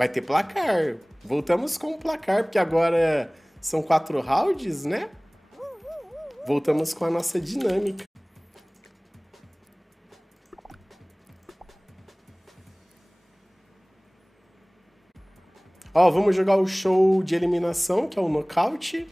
Vai ter placar. Voltamos com o placar, porque agora são quatro rounds, né? Voltamos com a nossa dinâmica. Ó, vamos jogar o show de eliminação, que é o nocaute.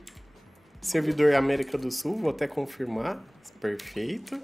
Servidor América do Sul, vou até confirmar. Perfeito.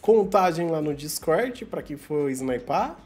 Contagem lá no Discord para quem for snipar.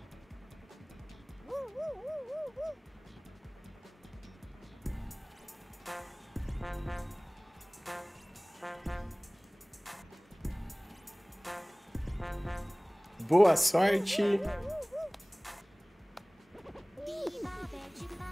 Boa sorte.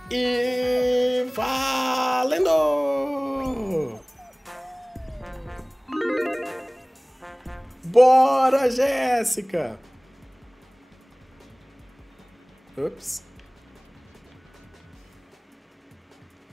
E valendo! Bora, Jéssica! Ups.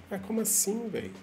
Ah, como assim, velho?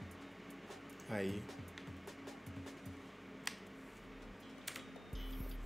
Aí.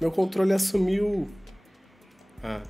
Meu controle assumiu. Ah.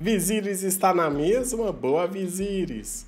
Vizires está na mesma? Boa, Vizires.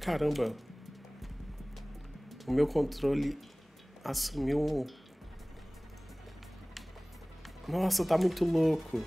Caramba. O meu controle assumiu um... Nossa, tá muito louco.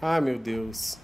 Ah, meu Deus.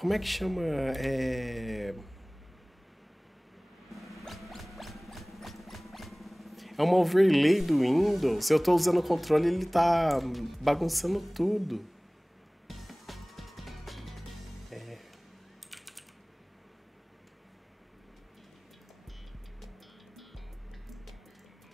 Como é que chama? É... É uma overlay do Windows. Se eu estou usando o controle, ele está bagunçando tudo. É...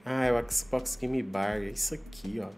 Ah, é o Xbox Game Bar. É isso aqui, ó.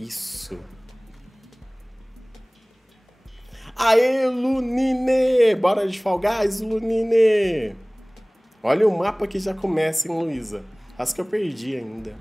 Isso. Aê, Lunine! Bora de Fall Guys, Lunine! Olha o mapa que já começa, hein, Luísa? Acho que eu perdi ainda.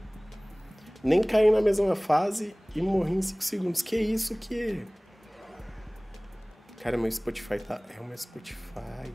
Nem caí na mesma fase e morri em 5 segundos. Que isso que... Cara, meu Spotify tá... É o meu Spotify.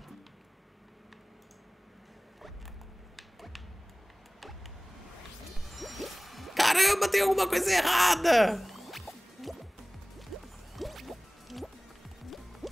Caramba, tem alguma coisa errada!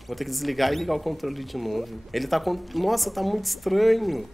Vou ter que desligar e ligar o controle de novo. Ele tá com... Nossa, tá muito estranho.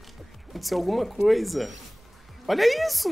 Aconteceu alguma coisa. Olha isso!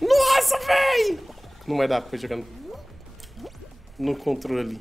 Nossa, véi! Não vai dar pra jogar no, no controle.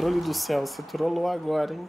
Controle do céu, você trollou agora, hein?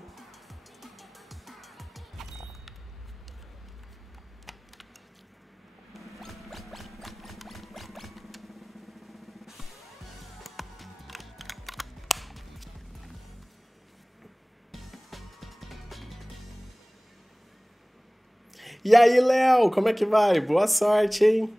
E aí, Léo, como é que vai? Boa sorte, hein?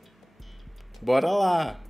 Bora lá.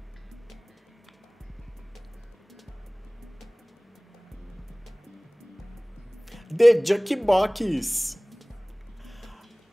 The Jukebox.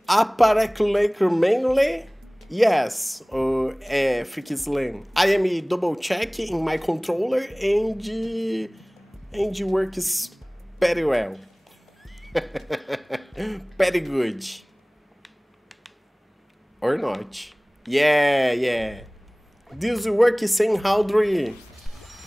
Apparently, yes, uh, é, Freak Slam. I am double check in my controller and, and works very well. very good. Or not. Yeah, yeah. This work is 100.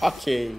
Ok.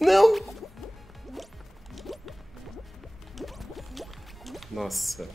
Não! Nossa.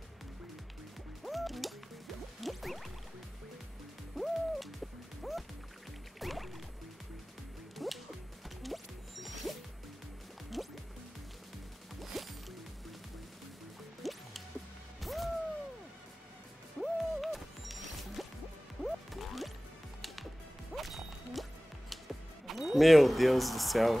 Deus do céu.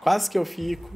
Quase que eu fico.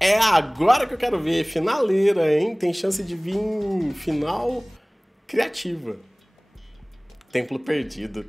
É agora que eu quero ver. Finaleira, hein? Tem chance de vir final criativa. Templo Perdido.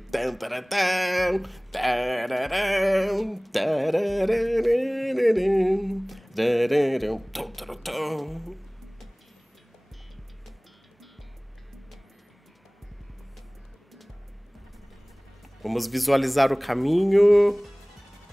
Vamos visualizar o caminho.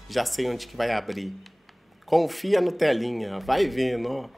Já sei onde que vai abrir. Confia no telinha. Vai vendo, ó.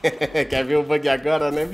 Quer ver o bug agora, né,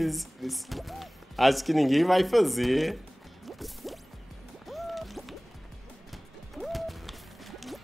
Acho que ninguém vai fazer.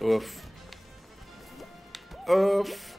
Uf. Uf.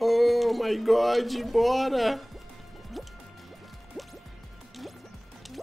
Oh my god, bora!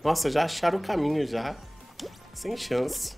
Nossa, já acharam o caminho já. Sem chance.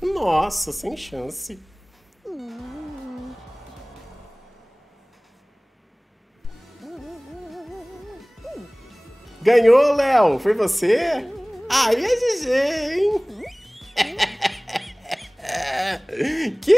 Nossa, sem chance. Ganhou, Léo! Foi você? Aí é GG, hein? que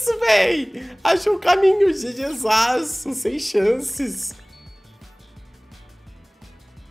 isso, véi? Achou o caminho GGzaço, sem chances.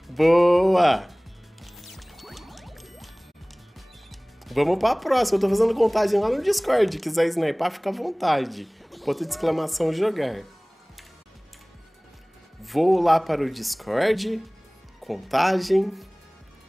Boa! Vamos pra próxima. Eu tô fazendo contagem lá no Discord. Quiser sniper, fica à vontade. Ponto de exclamação jogar. Vou lá para o Discord. Contagem.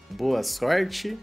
Boa sorte.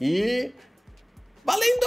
E. Valendo!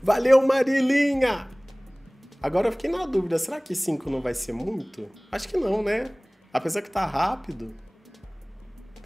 Valeu, Marilinha! Agora eu fiquei na dúvida, será que 5 não vai ser muito? Acho que não, né? Apesar que tá rápido.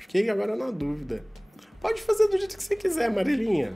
Fiquei agora na dúvida. Pode fazer do jeito que você quiser, Marilinha.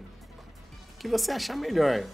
O que você achar melhor.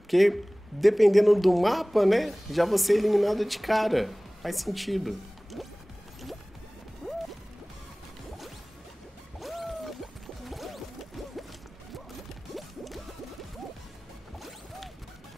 Porque dependendo do mapa, né? Já você é eliminado de cara. Faz sentido.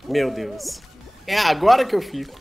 Meu Deus. É agora que eu fico.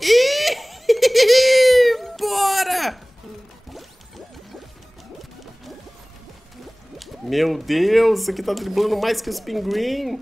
Ih! Bora! Meu Deus, isso aqui tá driblando mais que os pinguim.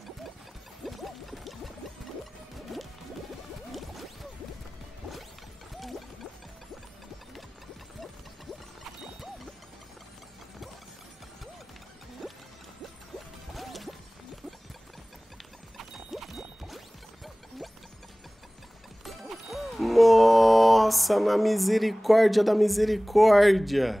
Nossa, na misericórdia da misericórdia.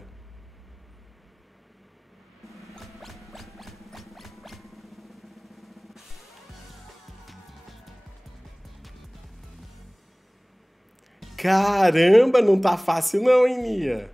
Caramba, não tá fácil não, hein, Nia?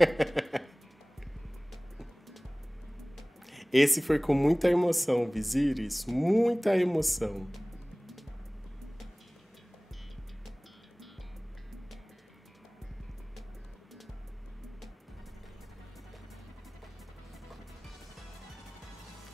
Esse foi com muita emoção, Viziris, muita emoção.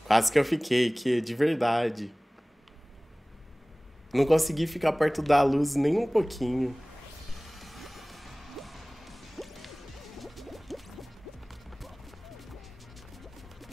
Quase que eu fiquei, que de verdade. Não consegui ficar perto da luz nem um pouquinho.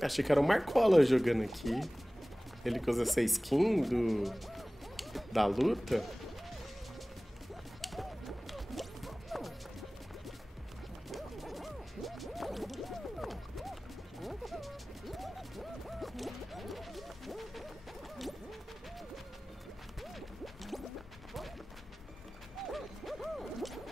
Achei que era o Marcola jogando aqui. Ele que usa essa skin do... da luta.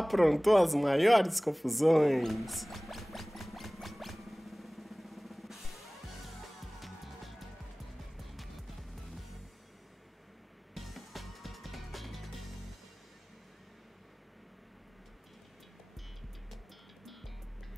Aprontou as maiores confusões.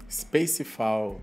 Spacefall.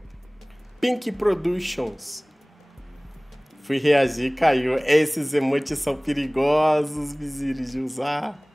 Pink Productions. Fui reagir, caiu. Esses emotes são perigosos, vizires de usar.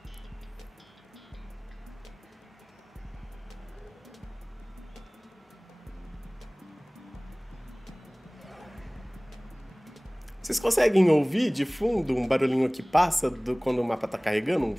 Conseguem ouvir de fundo um barulhinho que passa do, quando o mapa tá carregando? Um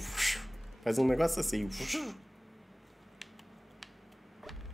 faz um negócio assim.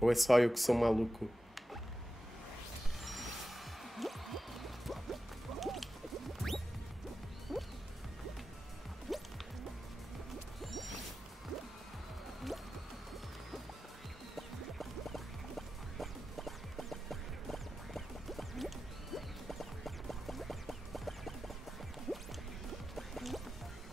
Ou é só eu que sou maluco?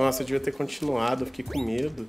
Nossa, eu devia ter continuado, fiquei com medo.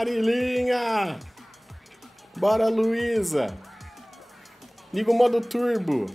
Marilinha! Bora, Luísa! Liga o modo turbo.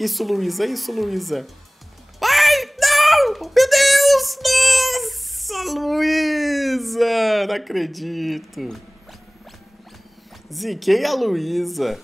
Isso, Luísa, isso, Luísa. Ai, não! Meu Deus! Nossa, Luísa! Não acredito. Ziquei a Luísa.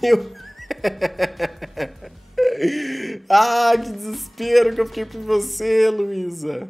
Meu... ah, que desespero que eu fiquei por você, Luísa.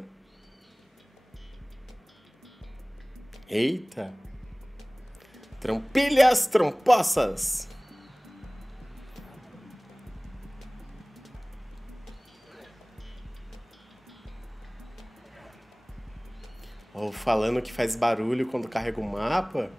Eita! Trampilhas trompossas! Ou falando que faz barulho quando carrega o mapa.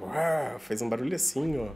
Uau, fez um barulho assim, ó.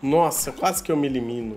Nossa, quase que eu me elimino.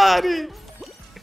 Mari!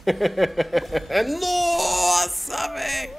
Nossa, velho!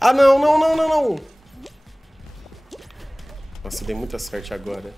Ah, não, não, não, não, não! Nossa, dei muita sorte agora.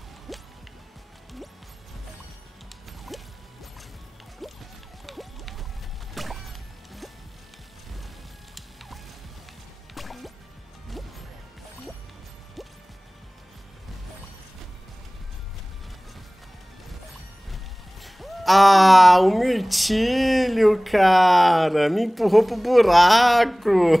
O mirtilho, cara! Me empurrou pro buraco!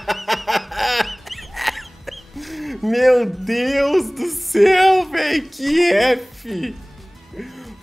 Meu Deus do céu, velho! Que F!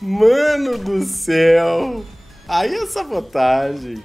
Mano do céu! Aí é sabotagem!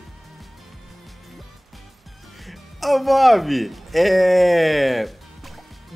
Ô, Bob! É...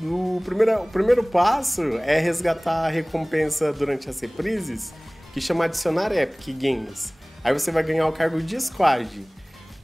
O primeiro, o primeiro passo é resgatar a recompensa durante as reprises que chama adicionar Epic Games. Aí você vai ganhar o cargo de squad.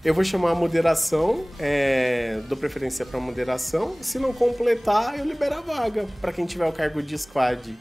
Eu vou chamar a moderação, é, dou preferência para moderação. Se não completar, eu libero a vaga para quem tiver o cargo de squad.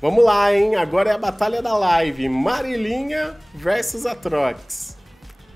Vamos lá, hein? Agora é a batalha da live. Marilinha versus Atrox.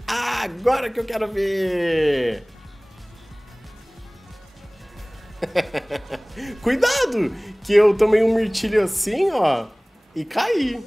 Agora que eu quero ver! Cuidado! Que eu tomei um mirtilho assim, ó, e caí.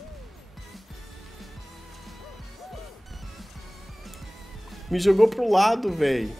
Me jogou pro lado, velho.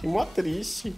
Que mó triste.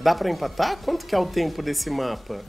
Dá pra empatar? Quanto que é o tempo desse mapa?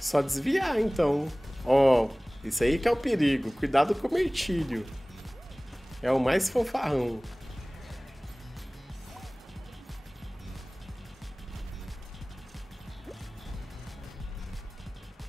Só desviar, então. Ó, oh, isso aí que é o perigo. Cuidado com o mirtilho. É o mais fanfarrão.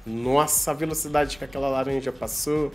Nossa, a velocidade que aquela laranja passou.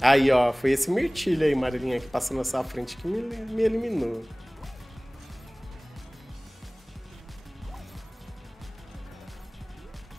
Aí, ó, foi esse mirtilho aí, Marilinha, que passou na sua frente que me, me eliminou.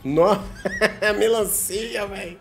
Nossa, melancia, velho.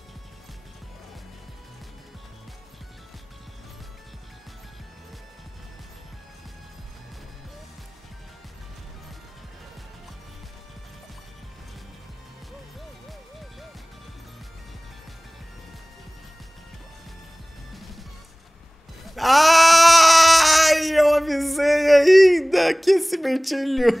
Mirtilho.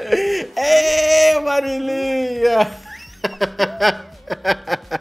Ei, Marilinha!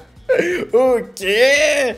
O quê?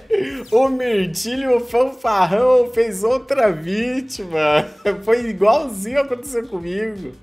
O Mirtilho Fanfarrão fez outra vítima. Foi igualzinho aconteceu comigo.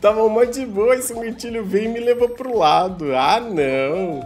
Tava uma de boa, esse Mirtilho veio e me levou pro lado. Ah, não.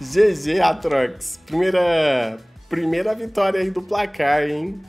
GG, Atrox. Primeira, primeira vitória aí do placar, hein?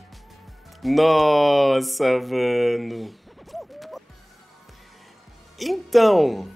Nossa, mano. Então,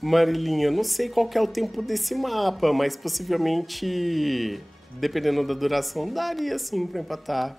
Marilinha, não sei qual é o tempo desse mapa, mas possivelmente, dependendo da duração, daria sim pra empatar.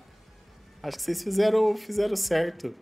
Acho que vocês fizeram, fizeram certo.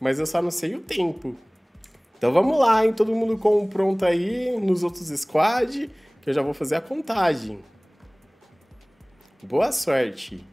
Mas eu só não sei o tempo. Então vamos lá, hein? Todo mundo com pronto aí nos outros squad, que eu já vou fazer a contagem. Boa sorte.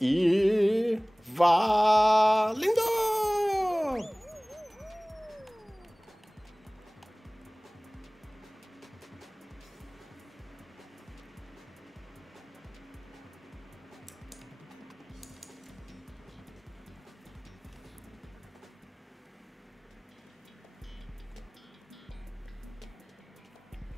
E valendo!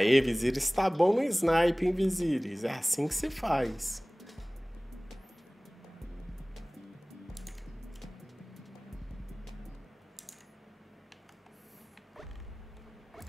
Aê, Vizires está bom no snipe, hein, Vizires? É assim que se faz.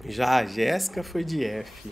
Já a Jéssica foi de F.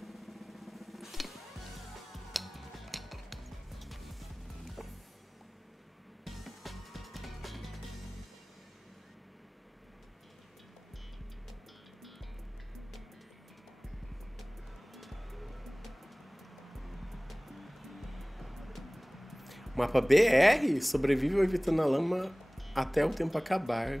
BR sobrevive evitando a lama até o tempo acabar.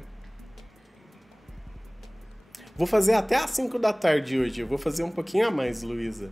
Vou fazer até às 5 da tarde hoje. Eu vou fazer um pouquinho a mais, Luísa.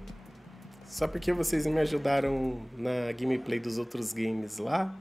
Só porque vocês me ajudaram na gameplay dos outros games lá.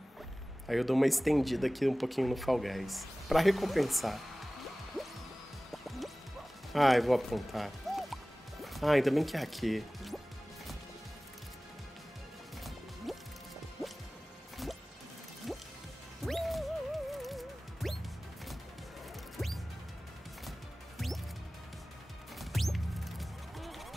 Aí eu dou uma estendida aqui um pouquinho no Fall Guys. Pra recompensar. Ah, eu vou apontar. Ah, ainda bem que é aqui.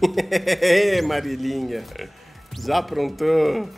Marilinha. Já aprontou?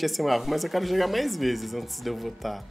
Interessante esse mapa, mas eu quero jogar mais vezes antes de eu votar.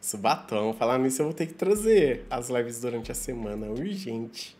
Subatão. Falar nisso, eu vou ter que trazer as lives durante a semana. Urgente.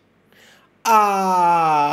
Ah!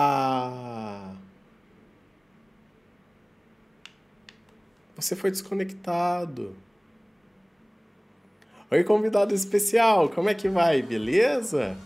Você foi desconectado. Oi, convidado especial. Como é que vai? Beleza?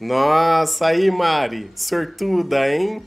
Nossa, aí, Mari. Sortuda, hein?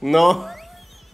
Nossa.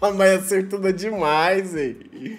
Mas acertou demais, hein?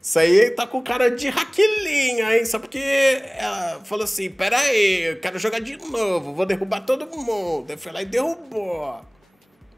Isso aí tá com cara de raquilinha, hein? Só porque ela falou assim: pera aí, eu quero jogar de novo, vou derrubar todo mundo. Eu fui lá e derrubou.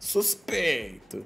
Suspeito.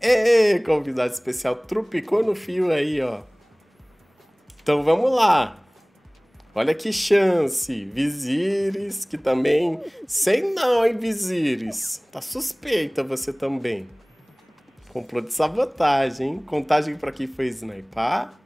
Ê, convidado especial, trupicou no fio aí, ó. Então vamos lá. Olha que chance. Vizires, que também. Sei não, hein, Vizires. Tá suspeita você também. Complô de sabotagem, hein? Contagem para quem foi snipar.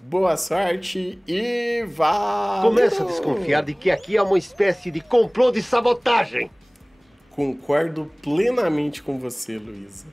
Boa sorte e vá. Começa a desconfiar de que aqui é uma espécie de complô de sabotagem. Concordo plenamente com você, Luísa.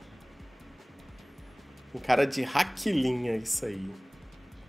Um cara de raquilinha isso aí.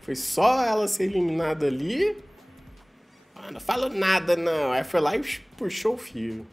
Foi só ela ser eliminada ali. Ah, não falo nada, não. Aí foi lá e puxou o fio.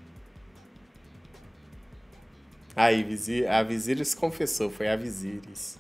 Aí, a Vizires confessou, foi a Vizires.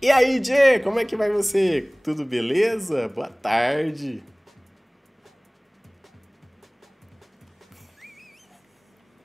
E aí, Jê, como é que vai você? Tudo beleza? Boa tarde.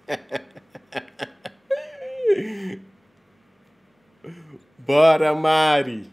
Bora, Mari.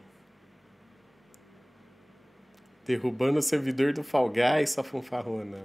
Derrubando o servidor do Fall Guys, sua fanfarrona.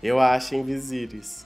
Eu acho em Visíris.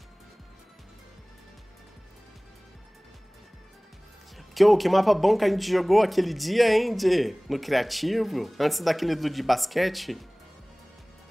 Que, oh, que mapa bom que a gente jogou aquele dia, hein, de, no criativo, antes daquele do de basquete.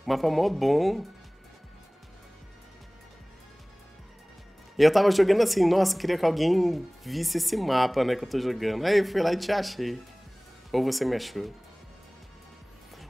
Mapa mó bom. E eu tava jogando assim, nossa, queria que alguém visse esse mapa, né, que eu tô jogando. Aí eu fui lá e te achei. Ou você me achou.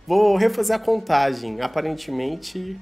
Vou refazer a contagem. Aparentemente,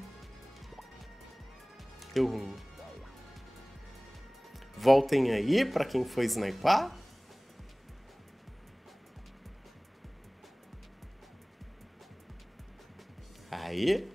Deu ruim. Voltem aí para quem foi sniper. Aí.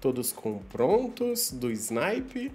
Todos com prontos do snipe.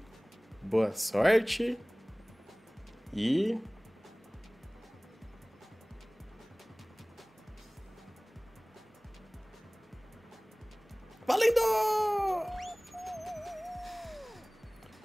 Boa sorte. E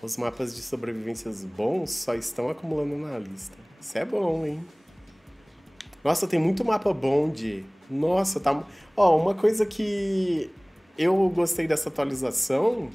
Os mapas de sobrevivências bons só estão acumulando na lista. Isso é bom, hein? Nossa, tem muito mapa bom de. Nossa, tá. Ó, uma coisa que eu gostei dessa atualização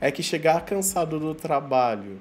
é que chegar cansado do trabalho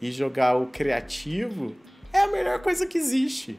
e jogar o criativo é a melhor coisa que existe.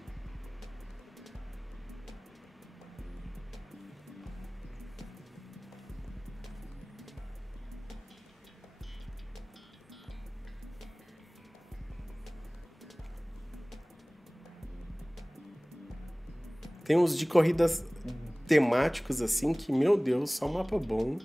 Tem uns de corridas temáticos assim que, meu Deus, só mapa bom.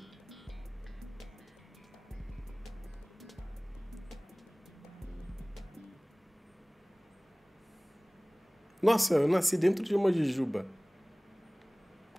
Nossa, eu nasci dentro de uma jujuba.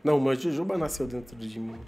Não, uma jujuba nasceu dentro de mim.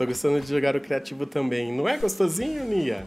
Tô gostando de jogar o criativo também. Não é gostosinho, Nia?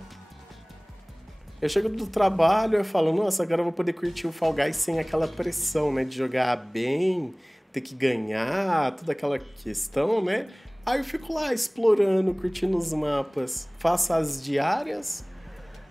Eu chego do trabalho e falo, nossa, agora eu vou poder curtir o Fall Guys sem aquela pressão, né? De jogar bem, ter que ganhar, toda aquela questão, né? Aí eu fico lá explorando, curtindo os mapas. Faço as diárias,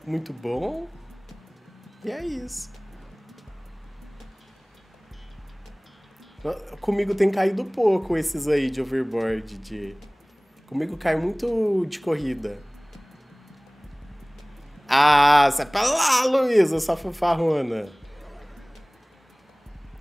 muito bom. E é isso. Comigo tem caído pouco esses aí de overboard. De... Comigo cai muito de corrida. Ah, sai pra lá, Luísa, sua fanfarrona.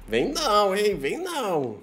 Vem não, hein? Vem não.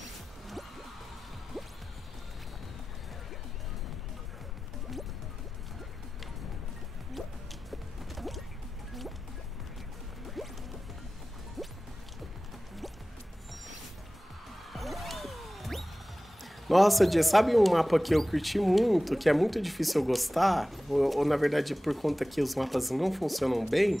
Nossa, Dia, sabe um mapa que eu curti muito, que é muito difícil eu gostar? Ou, ou, na verdade por conta que os mapas não funcionam bem?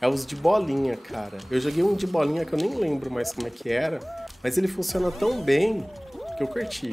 É os de bolinha, cara. Eu joguei um de bolinha que eu nem lembro mais como é que era, mas ele funciona tão bem que eu curti.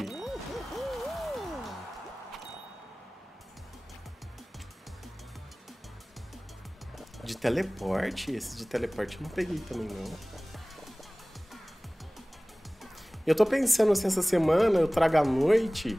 De teleporte? Esse de teleporte eu não peguei também não. Eu tô pensando se essa semana eu trago à noite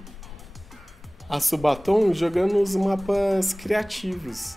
a Subatom jogando os mapas criativos.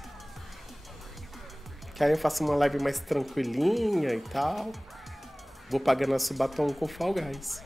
Que aí eu faço uma live mais tranquilinha e tal. Vou pagando a Subatom com Fall Guys.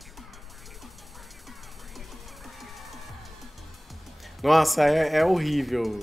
Nossa, é, é horrível,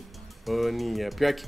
Nia. Pior que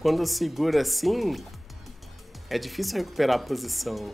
quando segura assim, É difícil recuperar a posição.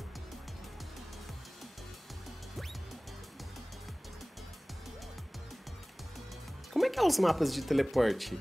Os mapas de teleporte?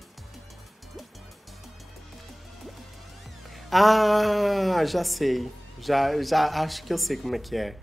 Ah, já sei. Já, já acho que eu sei como é que é.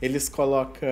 Eles colocam.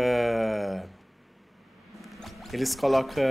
Eles colocam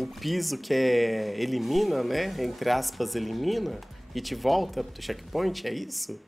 o piso que é elimina, né? Entre aspas, elimina e te volta pro checkpoint, é isso?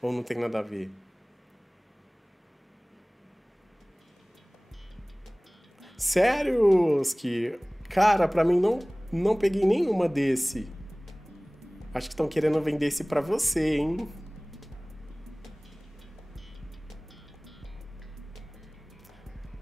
Ou não tem nada a ver? Sério, que Cara, pra mim não, não peguei nenhuma desse. Acho que estão querendo vender esse pra você, hein?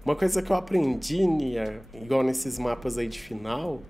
Uma coisa que eu aprendi, Nia, igual nesses mapas aí de final,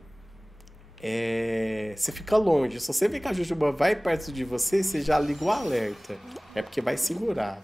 é... Você fica longe. Se você vê que a Jujuba vai perto de você, você já liga o alerta. É porque vai segurar.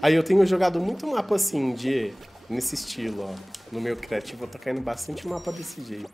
Aí eu tenho jogado muito mapa assim, de... Nesse estilo, ó. No meu criativo tô caindo bastante mapa desse jeito.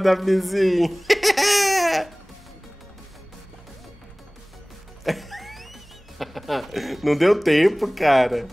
Boa. Não deu tempo, cara.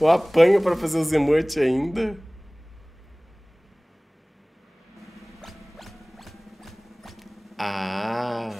Eu apanho pra fazer os emotes ainda. Ah,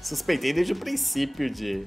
suspeitei desde o princípio de...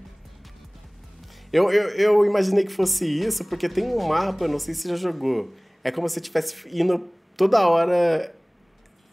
Eu, eu, eu imaginei que fosse isso, porque tem um mapa, não sei se já jogou. É como se estivesse indo toda hora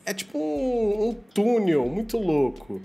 é tipo um, um túnel muito louco.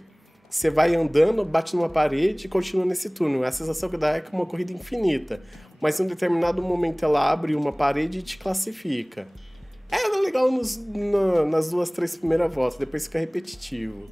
Você vai andando, bate numa parede e continua nesse túnel. A sensação que dá é que é uma corrida infinita. Mas em um determinado momento ela abre uma parede e te classifica. É legal nos, na, nas duas, três primeiras voltas, depois fica repetitivo.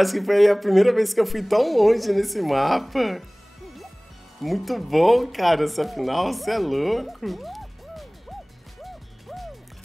Acho que foi a primeira vez que eu fui tão longe nesse mapa. Muito bom, cara, essa final, você é louco.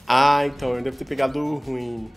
Ah, então, eu devo ter pegado o ruim.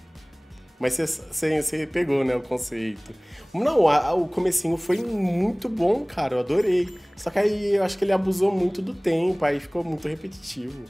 Mas você, pegou, né, o conceito. Não, a, o comecinho foi muito bom, cara, eu adorei. Só que aí eu acho que ele abusou muito do tempo, aí ficou muito repetitivo.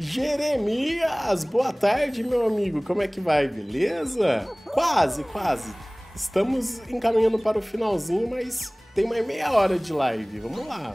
Jeremias, boa tarde, meu amigo. Como é que vai? Beleza? Quase, quase. Estamos encaminhando para o finalzinho, mas tem mais meia hora de live. Vamos lá.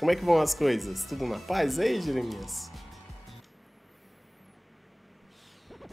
Como é que vão as coisas? Tudo na paz aí, Jeremias?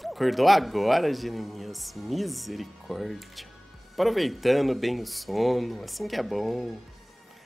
Acordou agora, Jeremias? Misericórdia. Aproveitando bem o sono, assim que é bom.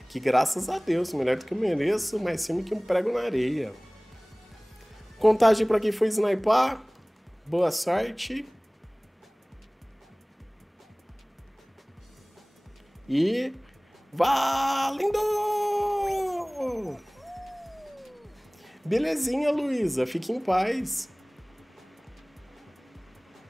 Que graças a Deus, melhor do que eu mereço, mais filme que um prego na areia. Contagem para quem foi snipar. Boa sorte. E valendo! Belezinha, Luísa. Fique em paz.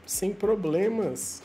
Sem problemas.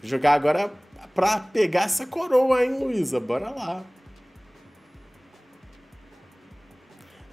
Vou jogar agora pra pegar essa coroa, hein, Luísa? Bora lá.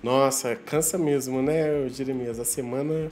Nossa, cansa mesmo, né, Jeremias? A semana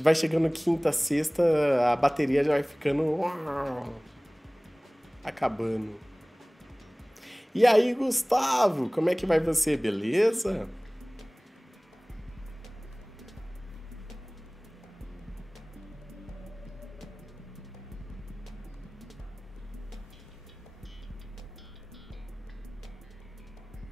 vai chegando quinta, sexta, a bateria já vai ficando acabando. E aí, Gustavo, como é que vai você? Beleza?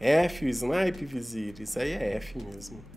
F, o snipe, vizir. Isso aí é F mesmo.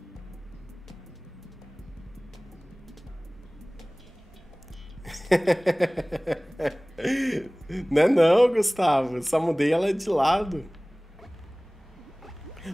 não é não, Gustavo. Só mudei ela de lado.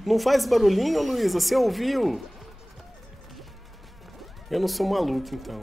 Não faz barulhinho, Luísa? Você ouviu? Eu não sou maluco, então.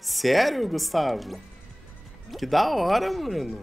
Sério, Gustavo? Que da hora, mano.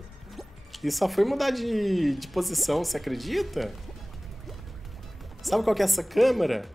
E só foi mudar de, de posição, você acredita? Sabe qual que é essa câmera?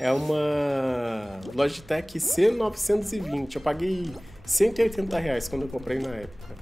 É uma Logitech C920. Eu paguei 180 reais quando eu comprei na época.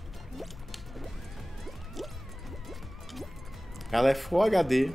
Ela é Full HD.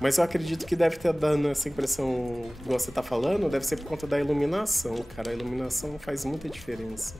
Mas eu acredito que deve ter dando essa impressão que você tá falando, deve ser por conta da iluminação, cara. A iluminação faz muita diferença.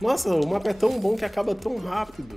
Nossa, o mapa é tão bom que acaba tão rápido.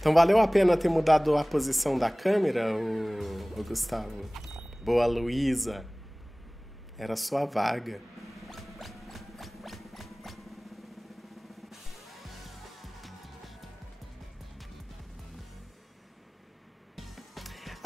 Então valeu a pena ter mudado a posição da câmera, o, o Gustavo? Boa, Luísa. Era sua vaga.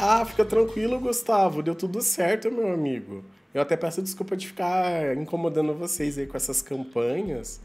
Ah, fica tranquilo, Gustavo. Deu tudo certo, meu amigo. Eu até peço desculpa de ficar incomodando vocês aí com essas campanhas,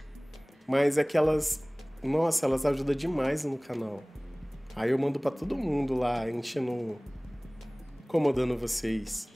mas é que elas, nossa, elas ajudam demais no canal. Aí eu mando para todo mundo lá, enchendo, incomodando vocês.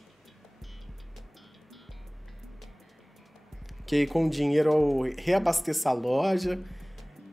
Que com dinheiro eu reabasteço a loja,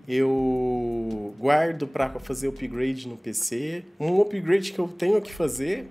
eu guardo para fazer upgrade no PC. Um upgrade que eu tenho que fazer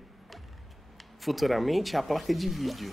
futuramente é a placa de vídeo.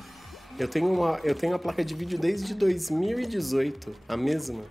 Eu tenho uma, eu tenho a placa de vídeo desde 2018, a mesma.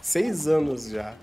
Seis anos já.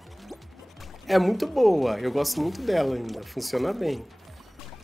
É muito boa, eu gosto muito dela ainda, funciona bem.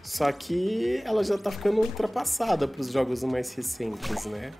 Só que ela já tá ficando ultrapassada para os jogos mais recentes, né?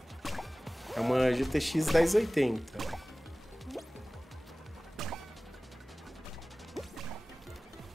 É uma GTX 1080.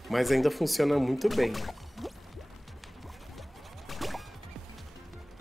Mas ainda funciona muito bem.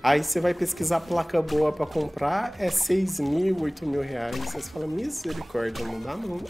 Aí você vai pesquisar placa boa para comprar, é 6 mil, 8 mil reais. Você fala, misericórdia, não dá não.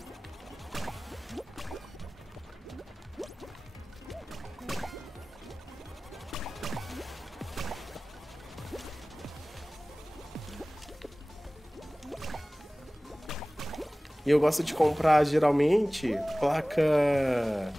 E eu gosto de comprar geralmente placa.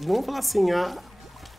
Vamos falar assim, a...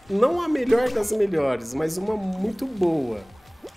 não a melhor das melhores, mas uma muito boa.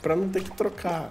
para não ter que trocar.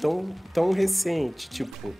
Tão, tão recente, tipo.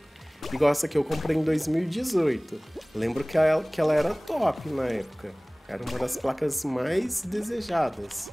Igual essa que eu comprei em 2018. Lembro que ela, que ela era top na época. Era uma das placas mais desejadas.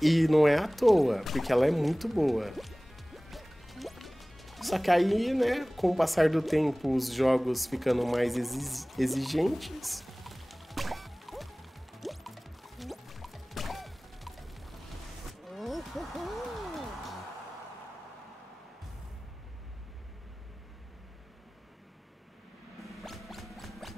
E não é à toa, porque ela é muito boa. Só que aí, né, com o passar do tempo, os jogos ficando mais exigentes.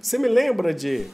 Você me lembra de.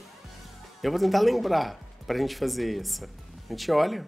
Eu vou tentar lembrar pra gente fazer isso. A gente olha.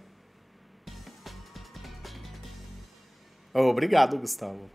Oh, obrigado, Gustavo.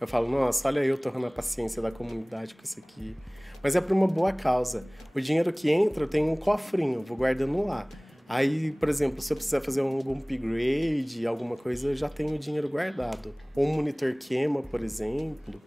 Eu falo, nossa, olha eu tornando a paciência da comunidade com isso aqui. Mas é por uma boa causa. O dinheiro que entra, eu tenho um cofrinho, vou guardando lá. Aí, por exemplo, se eu precisar fazer algum upgrade, alguma coisa, eu já tenho o dinheiro guardado. Ou um monitor queima, por exemplo.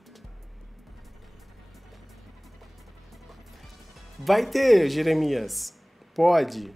Vai ter, Jeremias. Pode.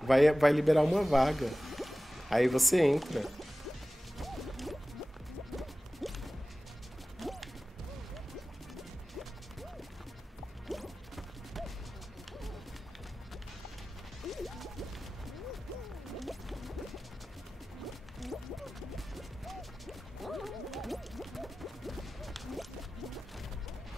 Vai, vai liberar uma vaga. Aí você entra.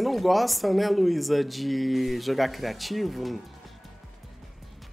Você não gosta, né, Luísa, de jogar criativo?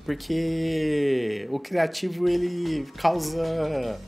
Porque o criativo ele causa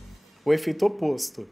o efeito oposto.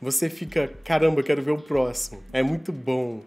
Você fica, caramba, quero ver o próximo. É muito bom.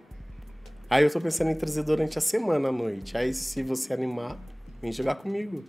Aí eu tô pensando em trazer durante a semana à noite. Aí se você animar, vem jogar comigo.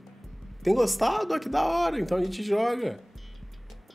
Tem gostado? Ah, que da hora. Então a gente joga.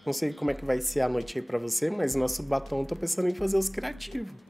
Não sei como é que vai ser a noite aí pra você, mas nosso batom tô pensando em fazer os criativos.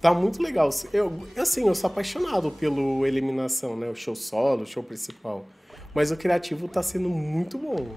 Tá muito legal. Eu, assim, eu sou apaixonado pelo eliminação, né? O show solo, o show principal. Mas o criativo tá sendo muito bom.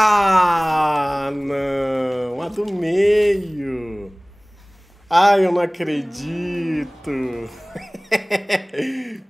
Ah, não! A do meio! Ai, eu não acredito!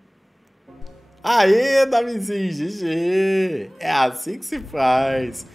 Aê, Davizinho, GG! É assim que se faz!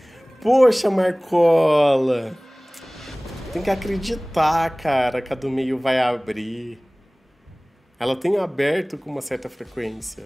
Poxa, Marcola! Tem que acreditar, cara, que a do meio vai abrir. Ela tem aberto com uma certa frequência.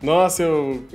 Nossa, eu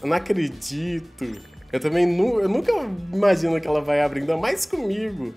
eu não acredito. Eu também nu eu nunca imagino que ela vai abrir, ainda mais comigo.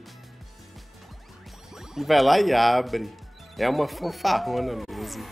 E vai lá e abre. É uma fanfarrona mesmo.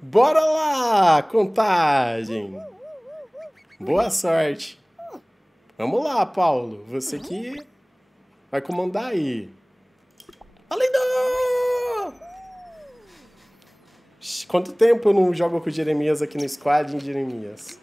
Bora lá! Contagem! Boa sorte! Vamos lá, Paulo. Você que vai comandar aí. Além do... Quanto tempo eu não jogo com o Jeremias aqui no squad em Jeremias?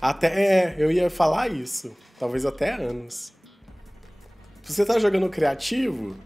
Até, é, eu ia falar isso. Talvez até anos. Você tá jogando criativo,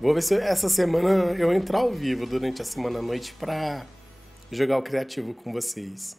vou ver se essa semana eu entrar ao vivo durante a semana à noite pra jogar o criativo com vocês.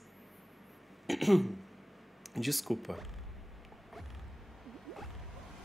Desculpa.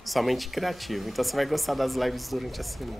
Somente criativo. Então você vai gostar das lives durante a semana.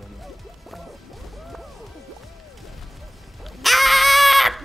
Ah!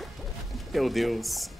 Meu Deus.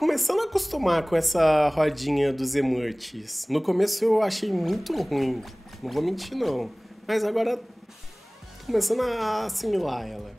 Começando a acostumar com essa rodinha dos emurtes. No começo eu achei muito ruim, não vou mentir não. Mas agora tô começando a assimilar ela.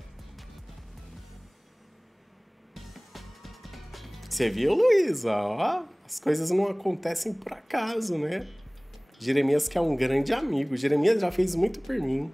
Você viu, Luísa? Ó, as coisas não acontecem por acaso, né? Jeremias que é um grande amigo. Jeremias já fez muito por mim.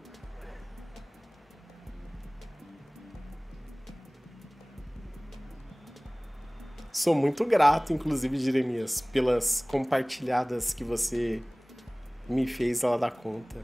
Sou muito grato, inclusive, Jeremias, pelas compartilhadas que você me fez lá da conta.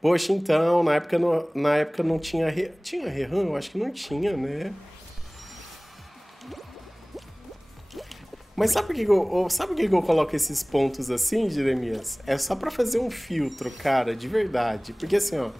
Poxa, então, na época, não, na época não tinha... Re... Tinha Rehan? Eu acho que não tinha, né? Mas sabe por que eu, sabe por que eu coloco esses pontos assim, Jeremias? É só para fazer um filtro, cara, de verdade. Porque assim, ó,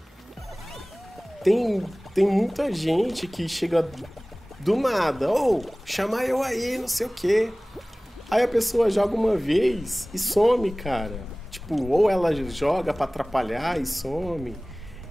tem, tem muita gente que chega do nada, ou oh, chamar eu aí, não sei o quê. Aí a pessoa joga uma vez e some, cara. Tipo, ou ela joga para atrapalhar e some.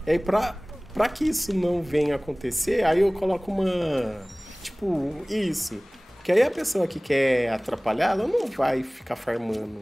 E aí pra, pra que isso não venha acontecer, aí eu coloco uma. Tipo, isso que aí a pessoa que quer atrapalhar, ela não vai ficar farmando.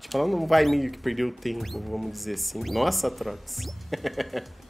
Tipo, ela não vai meio que perder o tempo, vamos dizer assim. Nossa, Trox.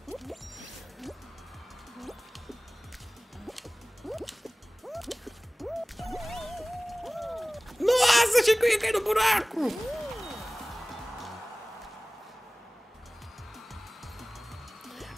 Nossa, achei que eu ia cair no buraco!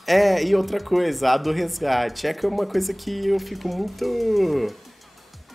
É, e outra coisa, a do resgate. É que é uma coisa que eu fico muito.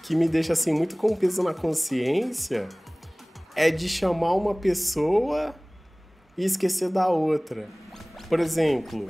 que me deixa assim, muito com peso na consciência. É de chamar uma pessoa e esquecer da outra. Por exemplo,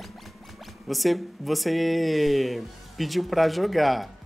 você, você pediu para jogar.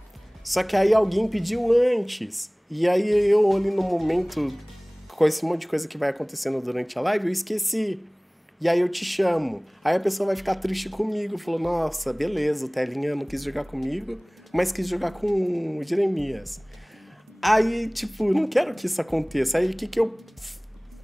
Só que aí alguém pediu antes. E aí eu ali no momento, com esse monte de coisa que vai acontecendo durante a live, eu esqueci. E aí eu te chamo. Aí a pessoa vai ficar triste comigo. Falou, nossa, beleza, o Telinha não quis jogar comigo, mas quis jogar com o Jeremias. Aí, tipo, não quero que isso aconteça. Aí o que, que eu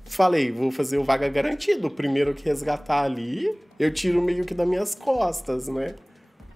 falei? Vou fazer o vaga garantido. O primeiro que resgatar ali, eu tiro meio que das minhas costas, né?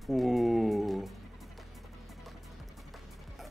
O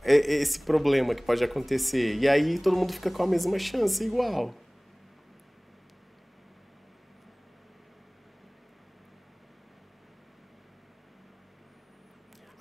esse problema que pode acontecer. E aí todo mundo fica com a mesma chance igual.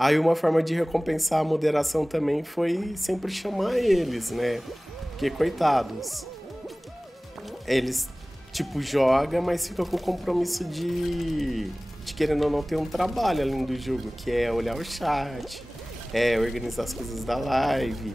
Aí uma forma de recompensar a moderação também foi sempre chamar eles, né? Porque coitados. Eles tipo joga, mas fica com o compromisso de de querendo ou não ter um trabalho além do jogo, que é olhar o chat, é organizar as coisas da live,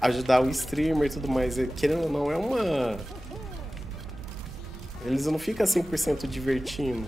ajudar o streamer e tudo mais. Querendo ou não, é uma. Eles não ficam 100% divertindo.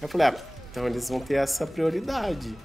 Eu falei, ah, então eles vão ter essa prioridade.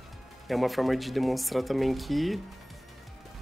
É uma forma de demonstrar também que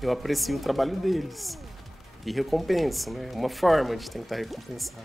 eu aprecio o trabalho deles. E recompenso, né? Uma forma de tentar recompensar.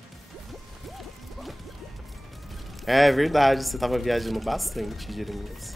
É verdade, você tava viajando bastante, Jeremias.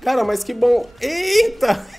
Cara, mas que bom. Eita!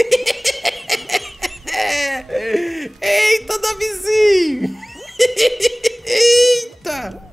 Eita, Davizinho! Eita!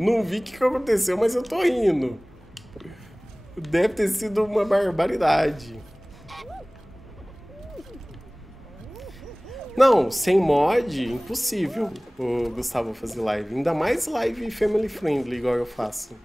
Não vi o que aconteceu, mas eu tô rindo. Deve ter sido uma barbaridade. Não, sem mod, impossível o Gustavo fazer live. Ainda mais live family friendly, igual eu faço.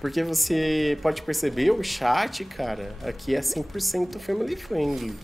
Porque você pode perceber, o chat, cara, aqui é 100% family friendly.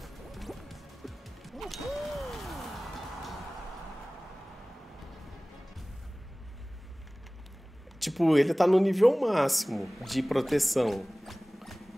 Tipo, ele tá no nível máximo de proteção.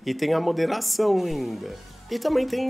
E tem a moderação ainda. E também tem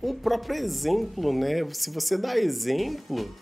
o próprio exemplo, né? Se você dá exemplo,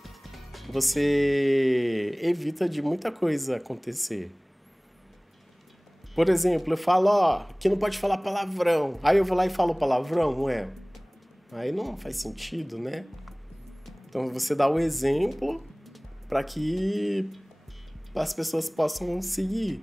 você evita de muita coisa acontecer. Por exemplo, eu falo, ó, que não pode falar palavrão. Aí eu vou lá e falo palavrão, ué. Aí não faz sentido, né? Então você dá o exemplo para que as pessoas possam seguir.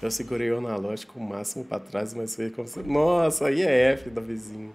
Eu segurei o analógico o máximo para trás, mas foi como se... Nossa, aí é F da vizinha.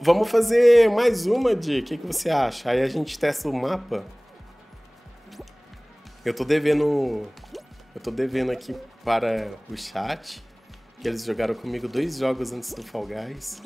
Vamos fazer mais uma, de O que, que você acha? Aí a gente testa o mapa. Eu tô devendo... Eu tô devendo aqui para o chat. Que eles jogaram comigo dois jogos antes do Fall Guys.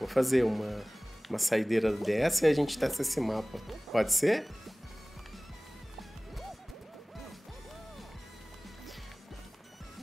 Vou fazer uma, uma saideira dessa e a gente testa esse mapa. Pode ser?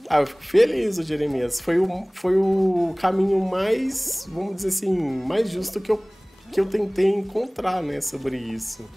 Ah, eu fico feliz, o Jeremias. Foi o, foi o caminho mais, vamos dizer assim, mais justo que eu, que eu tentei encontrar, né, sobre isso.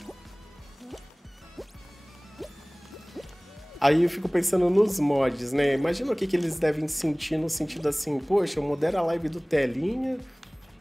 Aí eu fico pensando nos mods, né? Imagina o que, que eles devem sentir no sentido assim, poxa, eu modero a live do Telinha,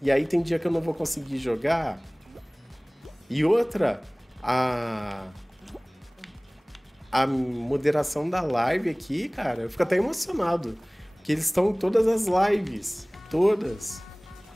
e aí tem dia que eu não vou conseguir jogar. E outra, a a moderação da live aqui, cara, eu fico até emocionado. Que eles estão em todas as lives. Todas.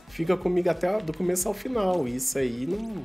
Fica comigo até do começo ao final. Isso aí não,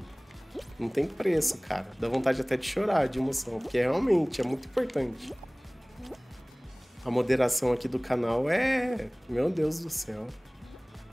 não tem preço, cara. Dá vontade até de chorar de emoção. Porque realmente é muito importante. A moderação aqui do canal é. Meu Deus do céu.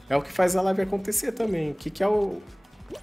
É o que faz a live acontecer também. O que, que é o,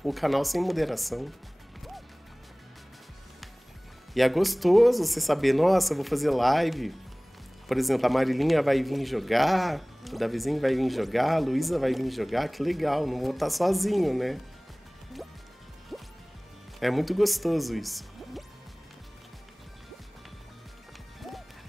o canal sem moderação? E é gostoso você saber, nossa, vou fazer live. Por exemplo, a Marilinha vai vir jogar, o Davizinho vai vir jogar, a Luísa vai vir jogar, que legal, não vou estar sozinho, né? É muito gostoso isso.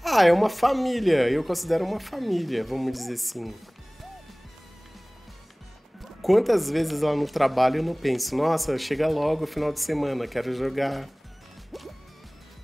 Ah, é uma família. Eu considero uma família, vamos dizer assim. Quantas vezes lá no trabalho eu não penso, nossa, chega logo o final de semana, quero jogar.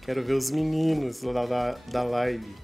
Quero ver os meninos lá da, da live.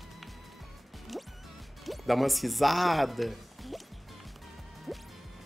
Dar uma risada.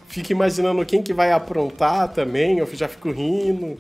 Fico imaginando quem que vai aprontar também, eu já fico rindo.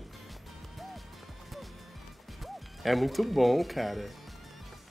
É muito bom, cara.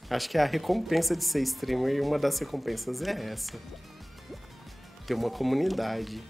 Acho que a recompensa de ser streamer, e uma das recompensas é essa. Ter uma comunidade.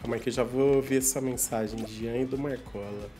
Calma aí que eu já vou ver essa mensagem de Jean e do Marcola.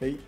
Ei.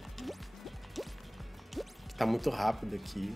Tá muito rápido aqui.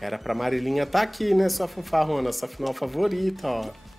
Era pra Marilinha tá aqui, né, sua fanfarrona, sua final favorita, ó.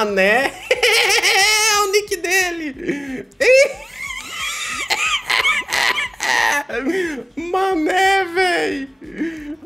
Mané. é o nick dele. Mané, véi.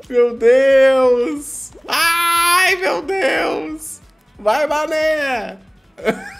Meu Deus. Ai, meu Deus. Vai, Mané.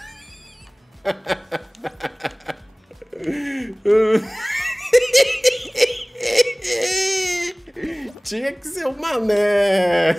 Tinha que ser o Mané.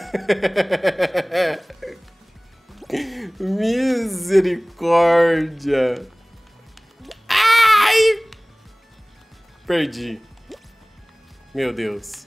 Deus.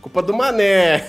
Culpa do mané.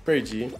Perdi.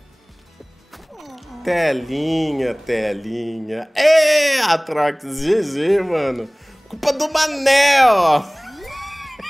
Telinha, telinha. É, Atrox, GG, mano. Culpa do Mané, ó.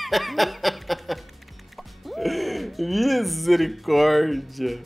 Misericórdia.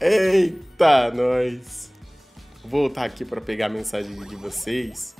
Eita, nós. Vou voltar aqui para pegar a mensagem de vocês.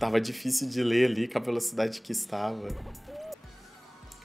Tava difícil de ler ali com a velocidade que estava.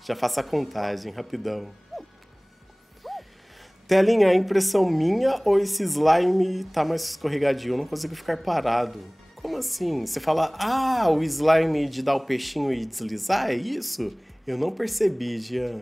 Já faça a contagem, rapidão. Telinha, é impressão minha ou esse slime tá mais escorregadio? Eu não consigo ficar parado. Como assim? Você fala, ah, o slime de dar o peixinho e deslizar, é isso? Eu não percebi, Jean.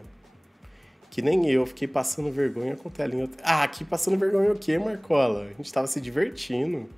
Que nem eu, fiquei passando vergonha com telinha. Ah, aqui passando vergonha o quê, Marcola? A gente tava se divertindo.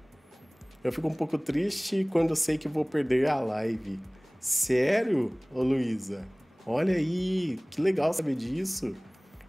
Eu fico um pouco triste quando eu sei que vou perder a live. Sério, ô Luísa? Olha aí, que legal saber disso.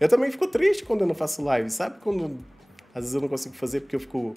Eu também fico triste quando eu não faço live, sabe? Quando às vezes eu não consigo fazer porque eu fico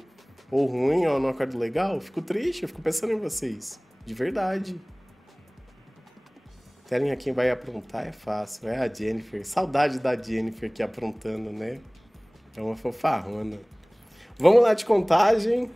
ou ruim ou não acordo legal, fico triste, eu fico pensando em vocês. De verdade. Telinha quem vai aprontar é fácil, é a Jennifer. Saudade da Jennifer aqui aprontando, né? É uma fofarrona. Vamos lá de contagem.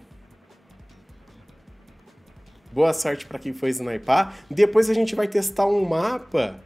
Boa sorte para quem foi sniper. Depois a gente vai testar um mapa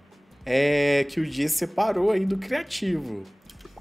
é que o G separou aí do criativo.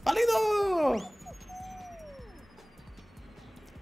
Valendo!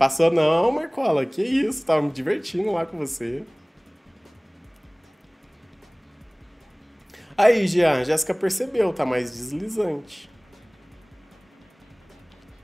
Passou não, Marcola. Que isso, tava me divertindo lá com você. Aí, Jean, Jéssica percebeu, tá mais deslizante.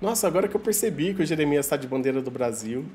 Nossa, agora que eu percebi que o Jeremias tá de bandeira do Brasil.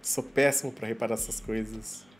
Sou péssimo para reparar essas coisas.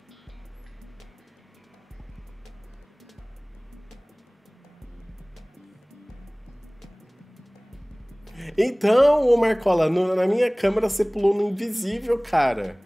Então, ô Marcola, no, na minha câmera você pulou no invisível, cara.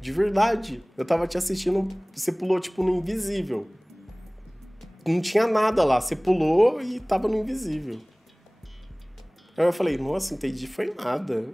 De verdade. Eu tava te assistindo, você pulou tipo no invisível. não tinha nada lá. Você pulou e tava no invisível. Aí eu falei, nossa, entendi, foi nada.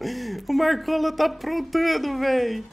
o Marcola tá aprontando, véi.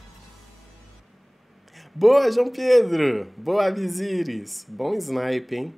Boa, João Pedro. Boa, Vizires. Bom snipe, hein?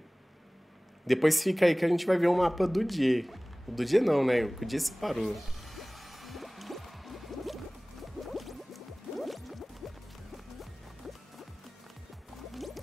Depois fica aí que a gente vai ver o mapa do dia. Do dia não, né? O dia se parou.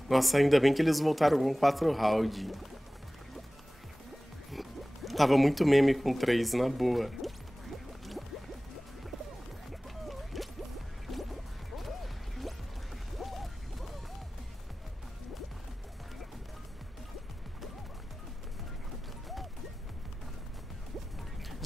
Nossa, ainda bem que eles voltaram com 4 round. Tava muito meme com 3, na boa.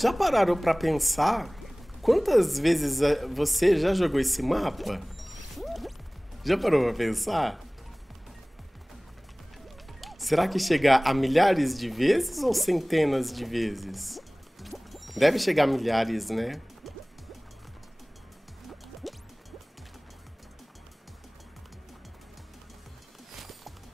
Já pararam para pensar quantas vezes eh, você já jogou esse mapa? Já parou para pensar? Será que chega a milhares de vezes ou centenas de vezes? Deve chegar a milhares, né?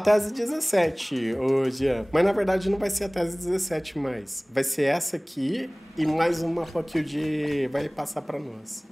A tese 17, ô Jean. Mas na verdade não vai ser a tese 17 mais. Vai ser essa aqui e mais uma que o Di vai passar para nós.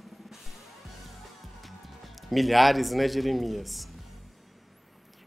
Milhares, né, Jeremias?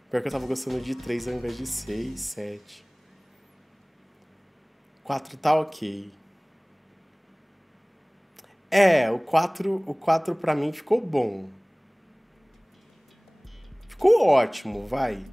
Pior que eu tava gostando de 3 ao invés de 6, 7. 4 tá ok. É, o 4, o 4 pra mim ficou bom. Ficou ótimo, vai.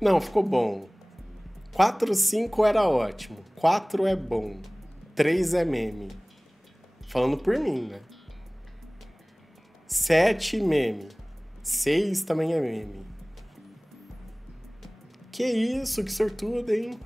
Não, ficou bom. 4, 5 era ótimo. 4 é bom. 3 é meme. Falando por mim, né? 7 meme. 6 também é meme. Que isso, que sortudo, hein?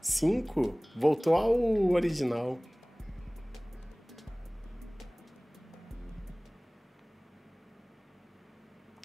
5 voltou ao original.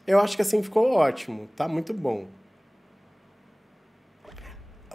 Eu acho que assim ficou ótimo, tá muito bom.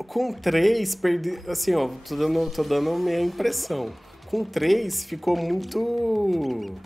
Com três, perdi. Assim, ó, tô dando, tô dando minha impressão. Com três ficou muito.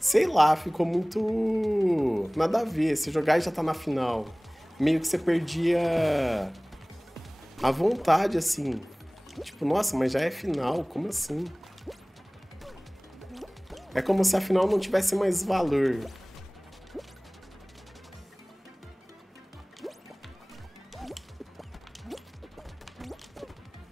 Sei lá, ficou muito. Nada a ver. Se jogar e já tá na final. Meio que você perdia. A vontade, assim. Tipo, nossa, mas já é final, como assim? É como se a final não tivesse mais valor.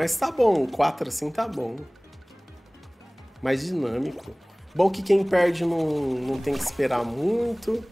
Mas tá bom, 4 assim tá bom. Mais dinâmico. Bom que quem perde não, não tem que esperar muito.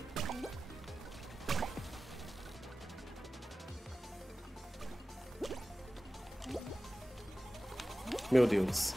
Meu Deus.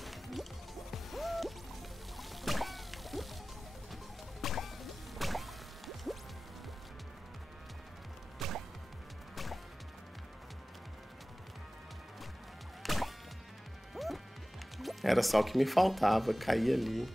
Era só o que me faltava, cair ali.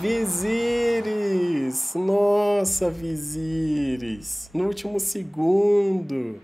Vizires! Nossa, Vizires! No último segundo!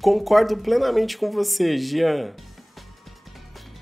Concordo plenamente com você, Jean.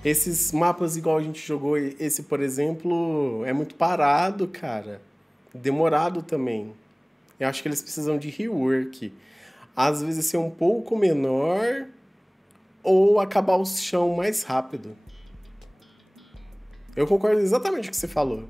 Esses mapas igual a gente jogou, esse, por exemplo, é muito parado, cara. Demorado também. Eu acho que eles precisam de rework. Às vezes ser um pouco menor ou acabar o chão mais rápido. Eu concordo exatamente com o que você falou.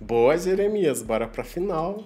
Boa, Jeremias. Bora pra final.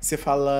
Você fala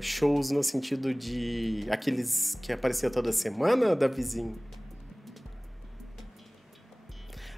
shows no sentido de aqueles que apareciam toda semana, da vizinha?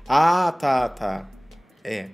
Ah, tá, tá. É.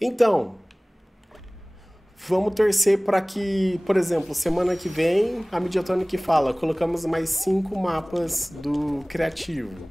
Então, vamos torcer para que, por exemplo, semana que vem, a Mediatonic fala, colocamos mais cinco mapas do criativo.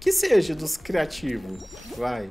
Que seja dos criativos, vai.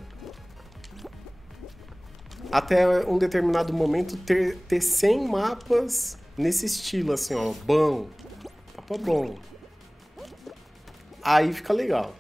Até um determinado momento ter, ter 100 mapas nesse estilo, assim, ó, bom. Mapa bom. Aí fica legal.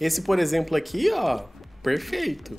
Esse, por exemplo, aqui, ó, perfeito.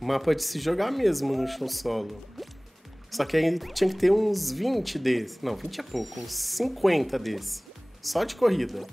Mapa de se jogar mesmo no show solo. Só que aí tinha que ter uns 20 desses. Não, 20 é pouco, uns 50 desses. Só de corrida.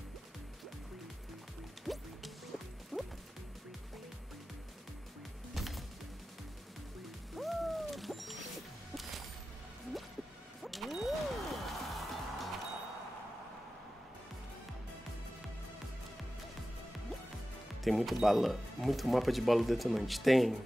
Tem muito bala, muito mapa de bala detonante. Tem.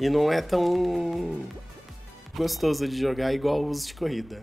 E não é tão gostoso de jogar igual os de corrida.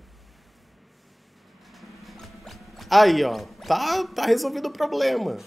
Aí, ó. Tá, tá resolvido o problema.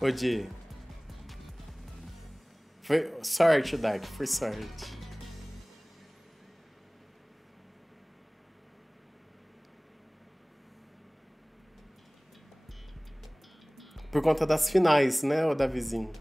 Ô, Di. Foi sorte, Dark. Foi sorte. Por conta das finais, né, o Davizinho?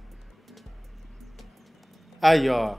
Aí, ó.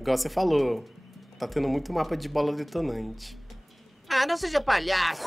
Igual você falou. Tá tendo muito mapa de bola detonante. Ah, não seja palhaço!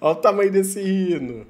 Olha o tamanho desse hino.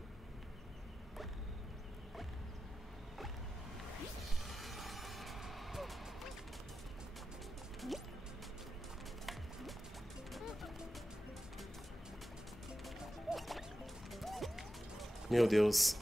Meu Deus.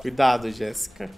Cuidado, Jéssica.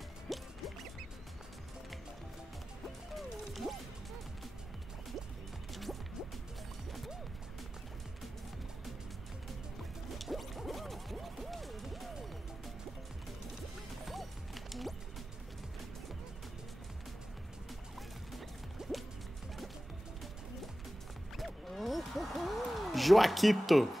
Joaquito.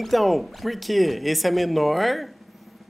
Então, porque esse é menor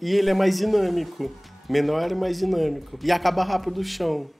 e ele é mais dinâmico. Menor e mais dinâmico. E acaba rápido o chão.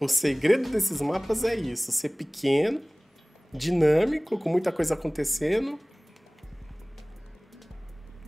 O segredo desses mapas é isso: ser pequeno, dinâmico, com muita coisa acontecendo.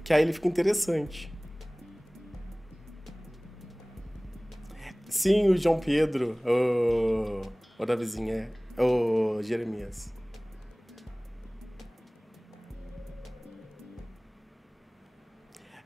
Que aí ele fica interessante. Sim, o João Pedro, o, o da vizinha, o Jeremias.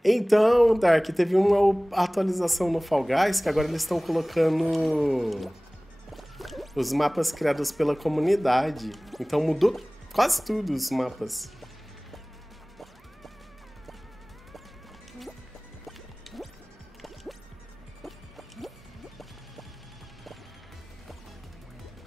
Então, Dark, teve uma atualização no Fall Guys que agora eles estão colocando os mapas criados pela comunidade. Então mudou quase tudo os mapas.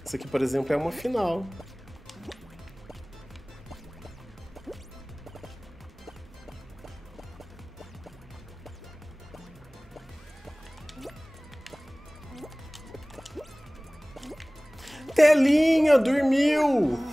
Isso aqui, por exemplo, é uma final. Telinha, dormiu!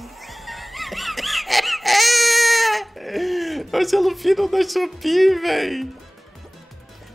Hoje é o fino da Shopee, véi!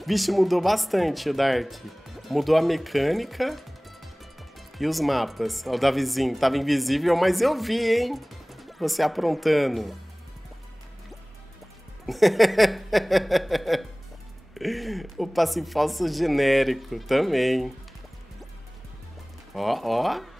Bicho, mudou bastante o Dark. Mudou a mecânica e os mapas. O Davizinho tava invisível, mas eu vi, hein? Você aprontando. o passe falso genérico também. Ó, ó.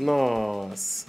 Nossa.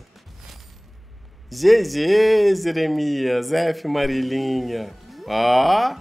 GG, Jeremias. F, Marilinha. Ó.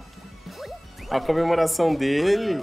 A comemoração dele.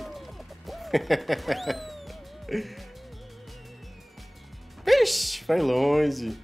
Ixi, foi longe.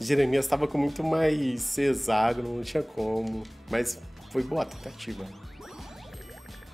Jeremias estava com muito mais hexágono, não tinha como. Mas foi boa a tentativa.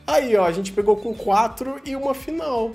Aí, ó, a gente pegou com quatro e uma final.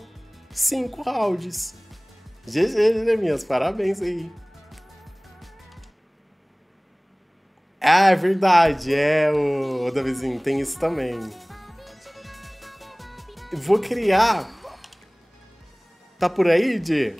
Cinco rounds. GG, Jeremias, parabéns aí. Ah, é verdade, é o, Davizinho, tem isso também. Vou criar. Tá por aí, Di?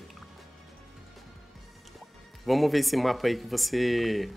Vamos ver esse mapa aí que você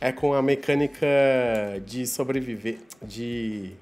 é com a mecânica de sobreviver, de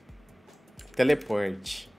teleporte.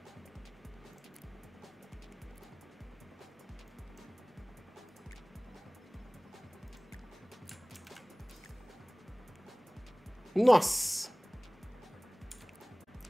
Nossa!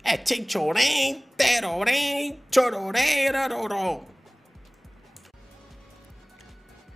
É tchorém, terorém, chororém,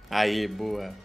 Aí, boa.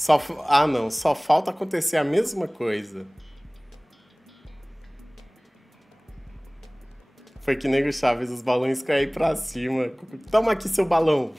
Só, ah, não. Só falta acontecer a mesma coisa. Foi que nem o Chaves, os balões caíram pra cima. Toma aqui seu balão.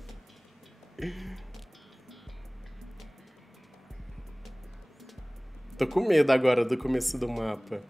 Tô com medo agora do começo do mapa.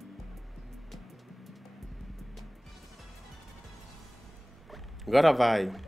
Agora vai.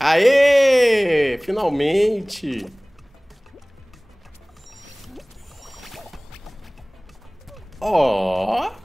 Aê! Finalmente! Ó! Oh.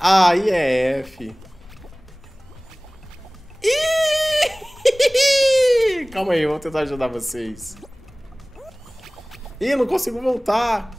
Aí é F. Ih! Calma aí, vou tentar ajudar vocês. Ih, não consigo voltar.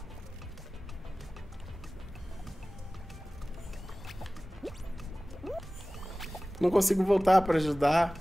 Não consigo voltar para ajudar.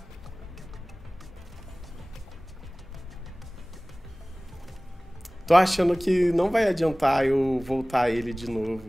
Tô achando que não vai adiantar eu voltar ele de novo.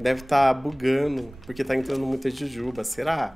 Deve estar tá bugando, porque tá entrando muita jujuba. Será?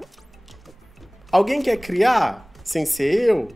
Alguém quer criar sem ser eu?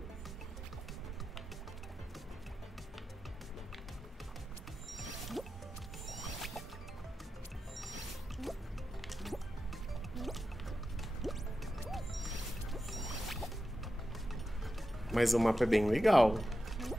Mas o mapa é bem legal.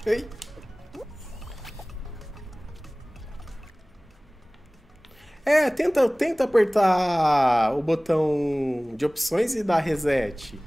Ei. É, tenta, tenta apertar o botão de opções e dar reset.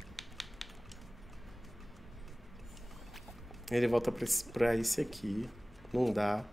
Ele volta pra esse, pra esse aqui. Não dá.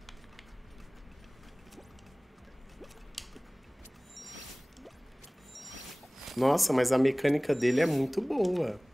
Nossa, mas a mecânica dele é muito boa.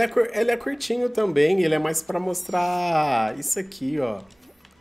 Ele é, ele é curtinho também, ele é mais para mostrar isso aqui, ó.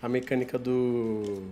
A mecânica do...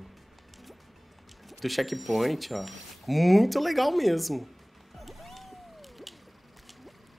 Do checkpoint, ó. Muito legal mesmo.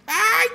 Ai!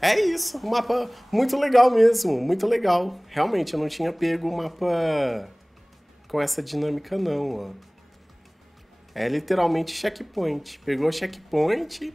É isso, um mapa muito legal mesmo, muito legal. Realmente, eu não tinha pego o mapa com essa dinâmica não, ó. É literalmente checkpoint. Pegou checkpoint.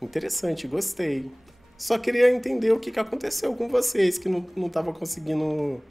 Interessante, gostei. Só queria entender o que, que aconteceu com vocês, que não, não tava conseguindo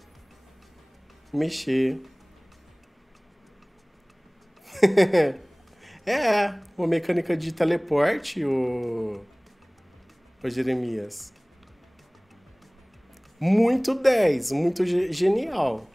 mexer. é, uma mecânica de teleporte, o, o Jeremias. Muito 10, muito genial.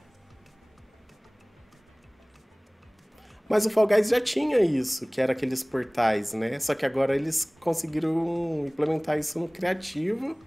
Mas o Fall Guys já tinha isso, que era aqueles portais, né? Só que agora eles conseguiram implementar isso no criativo,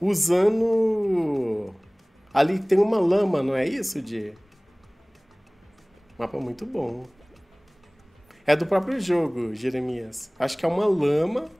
usando. Ali tem uma lama, não é isso, de Mapa muito bom. É do próprio jogo, Jeremias. Acho que é uma lama.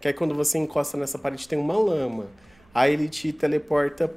Que aí quando você encosta nessa parede tem uma lama. Aí ele te teleporta,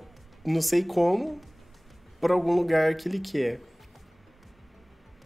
não sei como, para algum lugar que ele quer.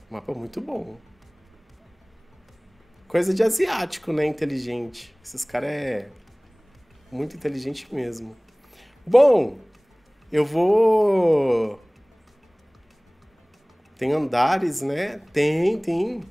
Mapa muito bom. Coisa de asiático, né? Inteligente. Esses caras é muito inteligente mesmo. Bom, eu vou. Tem andares, né? Tem, tem.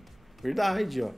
Verdade, ó.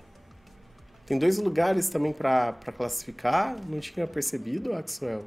Tem dois lugares também para classificar. Não tinha percebido, Axwell.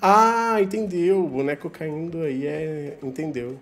Ah, entendeu. O boneco caindo aí é. Entendeu.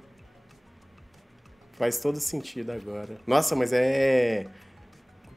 Faz todo sentido agora. Nossa, mas é.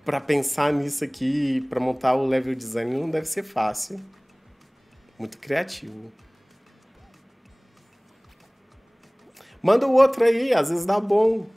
Para pensar nisso aqui, para montar o level design, não deve ser fácil. Muito criativo. Manda o outro aí, às vezes dá bom.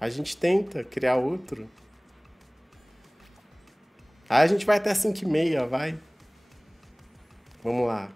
A gente tenta criar outro. Aí a gente vai até 5 e meia, vai. Vamos lá.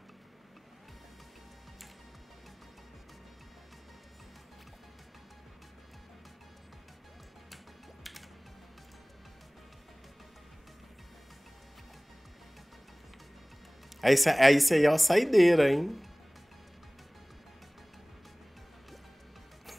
Aí, isso aí é a saideira, hein?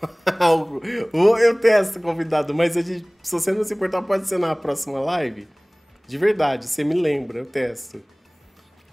eu testo, convidado, mas a gente, se você não se importar, pode ser na próxima live. De verdade, você me lembra, eu testo.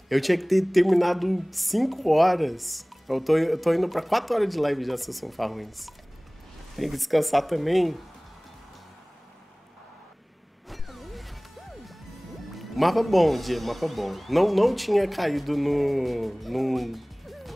Eu tinha que ter terminado 5 horas. Eu tô, eu tô indo pra 4 horas de live já, se são ruins. Tem que descansar também. Mapa bom, dia, mapa bom. Não, não tinha caído no, no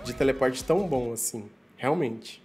de teleporte tão bom assim, realmente.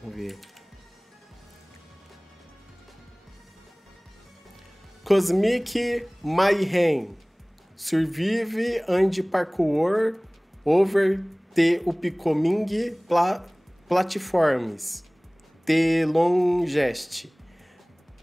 Vamos ver. Cosmic Mayhem. Survive and parkour over the upcoming pla platforms. The longest.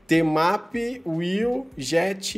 The map will jet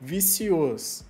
vicious.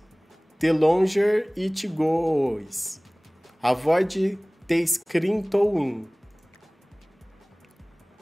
The longer goes. Avoid the screen to win.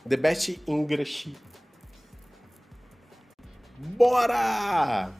The Best English. Bora!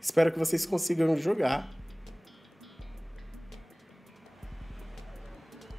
Espero que vocês consigam jogar.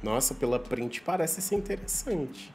Nossa, pela print parece ser interessante.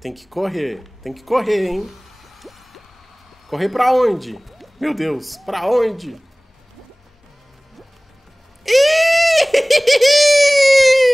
Tem que correr. Tem que correr, hein? Correr pra onde? Meu Deus, pra onde?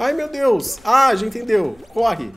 Ai, meu Deus. Ah, já entendeu. Corre.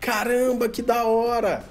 Caramba, que da hora.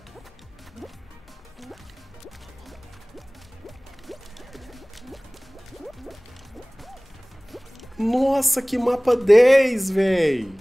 Nossa, que mapa 10, véi!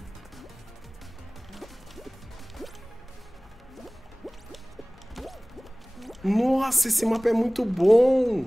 Nossa, esse mapa é muito bom!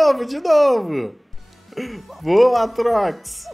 Novo, de novo, de novo! Boa, Trox!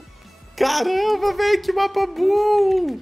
Caramba, velho, que mapa bom!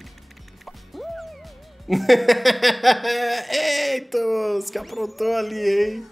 Eita, que aprontou ali, hein?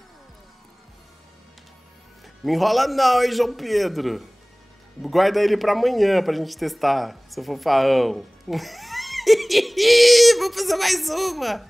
Me enrola não, hein, João Pedro? Guarda ele pra amanhã pra gente testar, seu fofarrão. Vou fazer mais uma!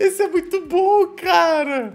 Esse é muito bom, cara!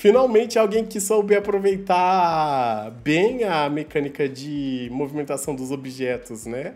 Finalmente alguém que soube aproveitar bem a mecânica de movimentação dos objetos, né?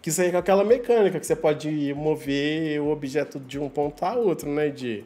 Que isso aí é aquela mecânica que você pode mover o objeto de um ponto a outro, né, de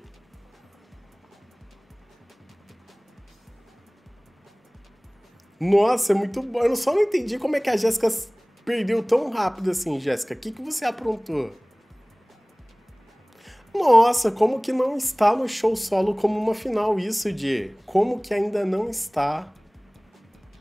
Nossa, é muito bom. Eu só não entendi como é que a Jéssica perdeu tão rápido assim, Jéssica. O que, que você aprontou? Nossa, como que não está no show solo como uma final isso, de Como que ainda não está?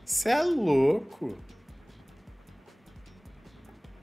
Você é louco.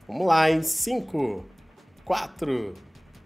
Vamos lá, em 5, 4,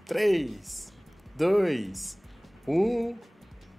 3, 2, 1.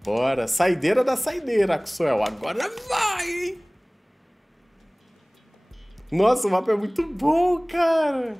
Bora. Saideira da saideira, Axel. Agora vai! Nossa, o mapa é muito bom, cara.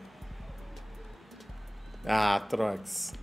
Ah, Trox.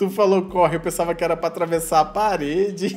Tu falou corre, eu pensava que era pra atravessar a parede.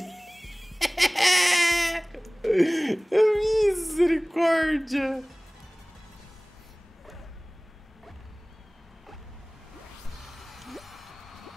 Misericórdia.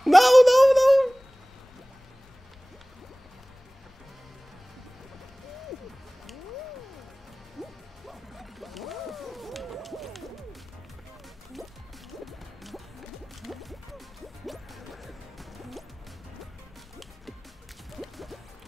Não, não,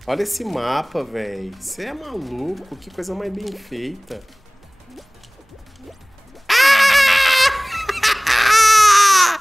Olha esse mapa, velho. Você é maluco? Que coisa mais bem feita.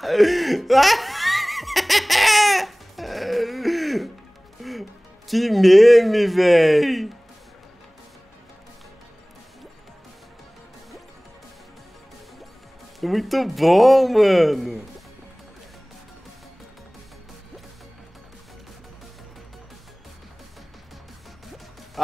que meme, velho. Muito bom, mano.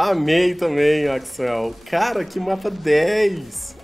Amei também, Axel. Cara, que mapa 10!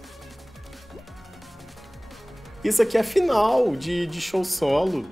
Isso aqui é final de, de show solo.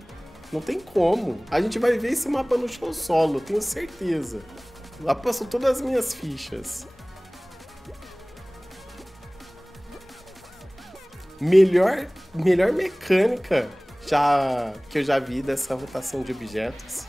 Não tem como. A gente vai ver esse mapa no show solo, tenho certeza. Lá passou todas as minhas fichas. Melhor, melhor mecânica já que eu já vi dessa rotação de objetos.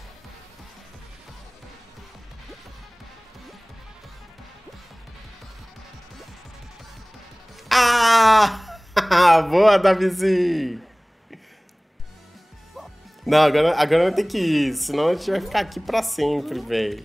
Boa, Davizinho! Não, agora, agora ter que ir, senão a gente vai ficar aqui pra sempre, velho.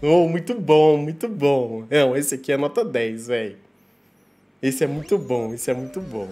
Oh, muito bom, muito bom. Não, esse aqui é nota 10, velho. Esse é muito bom, esse é muito bom.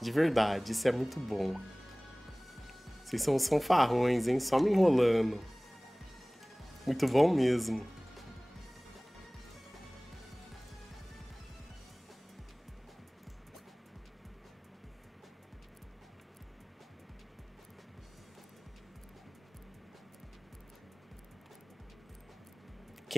De verdade, esse é muito bom. Vocês são, são farrões, hein? Só me enrolando. Muito bom mesmo.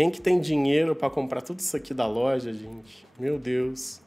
Quem que tem dinheiro para comprar tudo isso aqui da loja, gente? Meu Deus.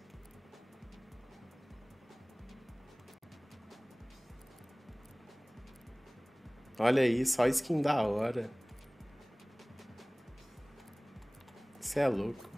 Olha aí, só skin da hora. Você é louco.